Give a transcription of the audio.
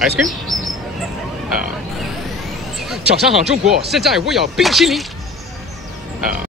ice cream，啊！早上好，中国！现在我要冰淇淋。